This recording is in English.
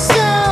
so